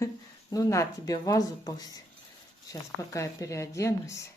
Ну, на тебе вазу пусть. Сейчас, пока я переоденусь.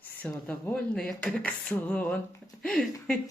Все, довольный, как слон.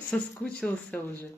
Соскучился уже.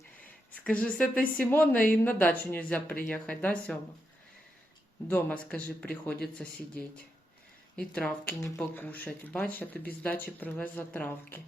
Скажи, с этой Симоной и на дачу нельзя приехать, да, Сема? Дома, скажи, приходится сидеть. І травки не покушать. Бач, я тобі з дачі привезла травки.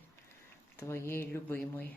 Твоєї любимої.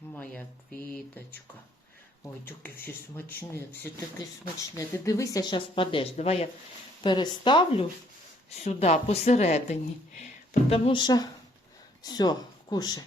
Моя квіточка. Ой, таке всі смачне, все таке смачне. Ти дивися, зараз падеш. Давай я переставлю сюди, посередині. Тому що все, кушай.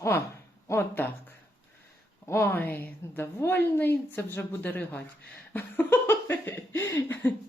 О, отак. Ой, довольний. Це вже буде ригать.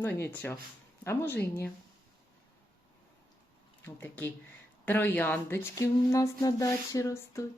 Ну нічого. А може і ні. Ось такі трояндочки у нас на дачі ростуть.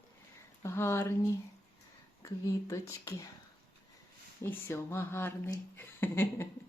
Гарні квіточки. І сьома гарний.